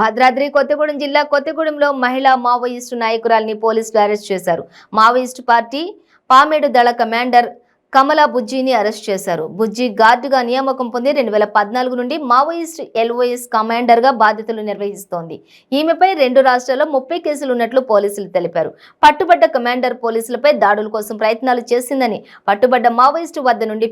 భద్రాద్రి కొత్తగూడెం జిల్లా కొత్తగూడెంలో మహిళా మావోయిస్టు నాయకురాల్ని పోలీసులు అరెస్ట్ చేశారు. మావోయిస్టు పార్టీ పామేడు దళ కమాండర్ కమలా బుజ్జిని అరెస్ట్ చేశారు. బుజ్జి గార్డుగా నియామకం పొంది రెండు వేల పద్నాలుగు నుండి మావోయిస్ట్ ఎల్ఓఎస్ కమాండర్గా బాధ్యతలు నిర్వహిస్తోంది. ఈమెపై రెండు రాష్ట్రాల్లో ముప్పై కేసులు ఉన్నట్లు పోలీసులు తెలిపారు. పట్టుబడ్డ కమాండర్ పోలీసులపై దాడుల కోసం ప్రయత్నాలు చేసిందని పట్టుబడ్డ మావోయిస్టు వద్ద నుండి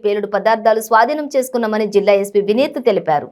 పేలుడు పదార్థాలు స్వాధీనం చేసుకున్నామని జిల్లా ఎస్పీ వినీత్ తెలిపారు.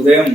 ఉదయం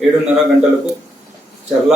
ఏడున్నర గంటలకు చర్ల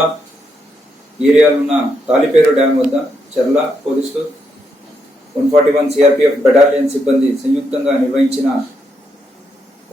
ఏరియాలో ఉన్న తాలిపేరు డ్యామ్ వద్ద చర్ల పోలీసులు one forty one CRPF battalion సిబ్బంది సంయుక్తంగా నిర్వహించిన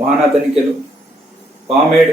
వాహన తనిఖీలు. పామేడ్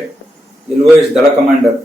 ఎల్ఓఎస్ దళ commander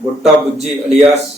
Gutta Bujji alias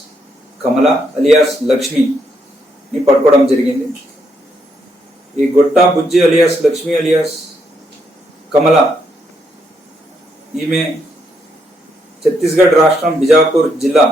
Kamala alias లక్ష్మిని పట్టుకోవడం జరిగింది. ఈ గుట్టా బుజ్జి అలియాస్ లక్ష్మి అలియాస్ కమల ఈమె ఛత్తీస్గఢ్ రాష్ట్రం బిజాపూర్ జిల్లా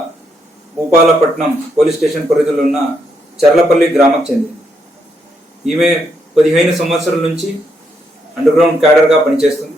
భూపాలపట్నం పోలీస్ స్టేషన్ పరిధిలో ఉన్న చర్లపల్లి గ్రామకు చెందింది. ఈమె పదిహేను సంవత్సరాల నుంచి అండర్ గ్రౌండ్ క్యాడర్గా పనిచేస్తుంది.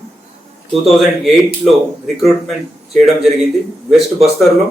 టూ థౌజండ్ ఎయిట్లో రిక్రూట్మెంట్ చేయడం జరిగింది. వెస్ట్ బస్తర్లో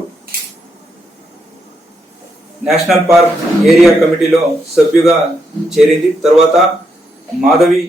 నేషనల్ పార్క్ ఏరియా కమిటీలో సభ్యుగా చేరింది. తర్వాత మాధవి